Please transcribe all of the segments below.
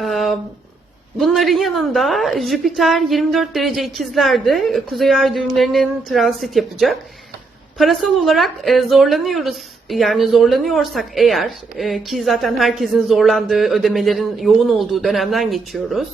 Ee, Bunların yanında Jüpiter 24 derece ikizlerde kuzey ay düğümlerinin transit yapacak. Parasal olarak e, zorlanıyoruz yani zorlanıyorsak eğer e, ki zaten herkesin zorlandığı ödemelerin yoğun olduğu dönemden geçiyoruz.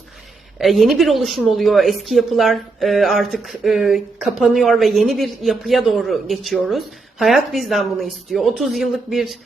E, Yeni bir oluşum oluyor. Eski yapılar e, artık e, kapanıyor ve yeni bir yapıya doğru geçiyoruz. Hayat bizden bunu istiyor. 30 yıllık bir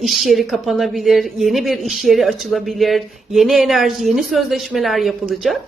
iş yeri kapanabilir, yeni bir iş yeri açılabilir, yeni enerji, yeni sözleşmeler yapılacak.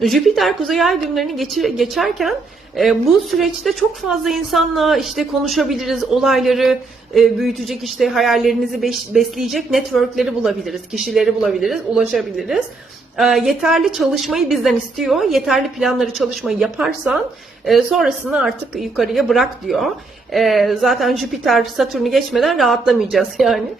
Jüpiter kuzey ay düğümlerini geçir, geçerken e, bu süreçte çok fazla insanla işte konuşabiliriz, olayları e, büyütecek işte hayallerinizi beş- besleyecek networkleri bulabiliriz, kişileri bulabiliriz, ulaşabiliriz. E, yeterli çalışmayı bizden istiyor. Yeterli planları çalışmayı yaparsan e, sonrasını artık yukarıya bırak diyor. E, zaten Jüpiter Satürn'ü geçmeden rahatlamayacağız yani.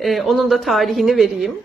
E, onun da tarihini vereyim.